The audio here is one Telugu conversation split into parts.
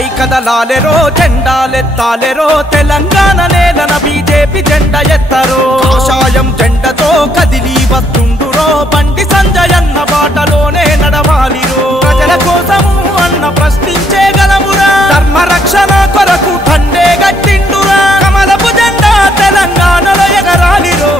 దండై కదలాలెరో జెండాలెత్తాలెరో తెలంగాణ నేలన బీజేపీ జెండ ఎత్తరో. కాషాయం జెండతో కదిలి వస్తుండురో బండి సంజయన్న బాటలోనే నడవాలిరో. ప్రజల కోసము అన్న ప్రశ్నించే గలమురా. ధర్మ రక్షణ కొరకు తండే గట్టిండురా. కమలపు జెండా తెలంగాణలో ఎగరాలిరో.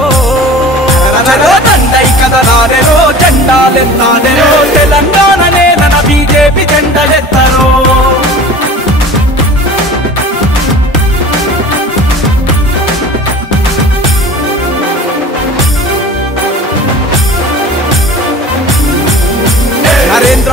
ప్రజలో దండై కదలాలెరో జెండాలెత్తాలెరో తెలంగాణ నేలన బీజేపీ జెండ ఎత్తరో.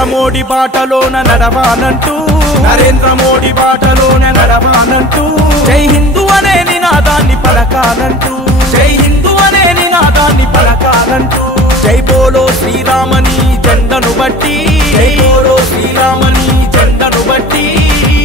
మోడీ బాటలోన నడవాలంటూ. నరేంద్ర మోడీ బాటలోన నడవాలంటూ. జై హిందూ అనే నినాదాన్ని పలకాలంటూ. జై హిందూ అనే నినాదాన్ని పలకాలంటూ. జై బోలో శ్రీరామని జెండను బట్టి. జై బోలో శ్రీరామని జెండను బట్టి.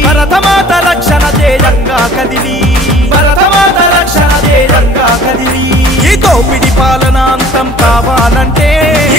భరతమాత రక్షణ తేజంగా కదిలి. భరతమాత రక్షణ తేజంగా కదిలి. ఈ దోపిడి పాలనాంతం కావాలంటే.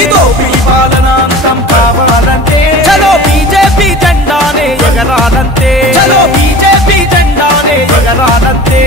ఈ దోపిడి పాలనాంతం కావాలి ఎగరాలంతే చలో బీజేపీ జెండానే ఎగరాలంతే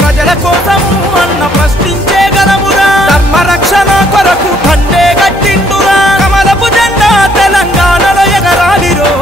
ప్రజల కోసం అన్న ప్రశ్నించే గలమురా ధర్మ రక్షణ కొరకు తండే గట్టిండురా కమలపు జెండా తెలంగాణలో ఎగరాలిరో.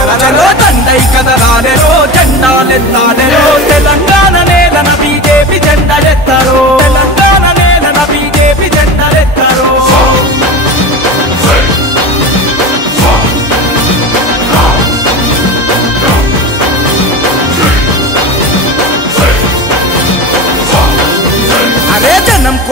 ప్రజలో దండై కదలాలెరో జెండాలెత్తాలెరో. తెలంగాణ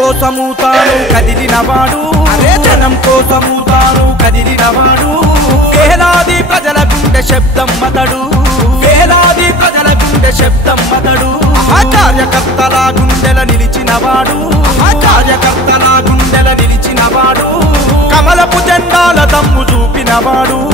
కోసము తాను కదిలినవాడు జనం కోసము తాను కదిలినవాడు. వేలాది ప్రజల గుండె శబ్దం మతడు వేలాది ప్రజల గుండె శబ్దం మతడు ఆ కార్యకర్తల గుండెల నిలిచినవాడు. ఆ కార్యకర్తల గుండెల నిలిచినవాడు. కమలపు జెండాల దమ్ము చూపినవాడు.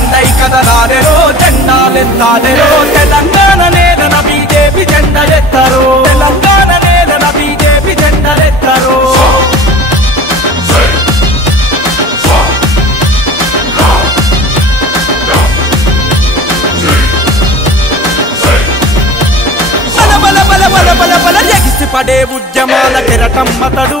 ఎగిసిపడే ఉద్యమాల కెరటం మతడు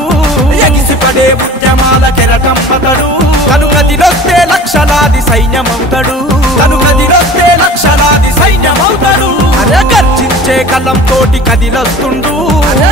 ఎగిసి ఉద్యమాల కెరటం మతడు కనుకదిలొస్తే లక్షలాది సైన్యమవుతాడు. కనుకదిలొస్తే లక్షలాది సైన్యమవుతాడు. గర్జించే కలం తోటి కదిలొస్తుండు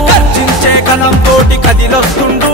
గర్జించే కలం తోటి కదిలొస్తుండు.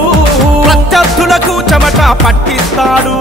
ప్రత్యర్థులకు చెమట పట్టిస్తాడు.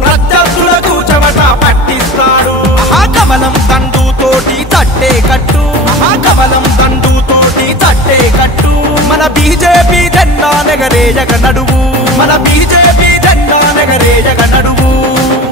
ప్రత్యర్థులకు చెమట పట్టిస్తాడు. మహాకమలం తండు తోటి తట్టే కట్టు. నెగరేయగ నడువు మన బీజేపీ జెండా నెగరేయగ నడువు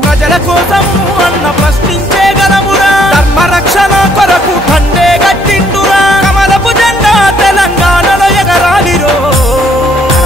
ప్రజల కోసం అన్న ప్రశ్నించే గలమురా ధర్మ రక్షణ కొరకు తండే గట్టిండురా. కమలపు జెండా తెలంగాణలో ఎగరాలిరో.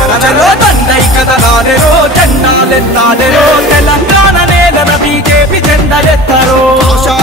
ప్రజలో దండై కదలాలెరో జెండాలెత్తాలెరో. తెలంగాణ నేలన బీజేపీ జెండలెత్తరో కాషాయం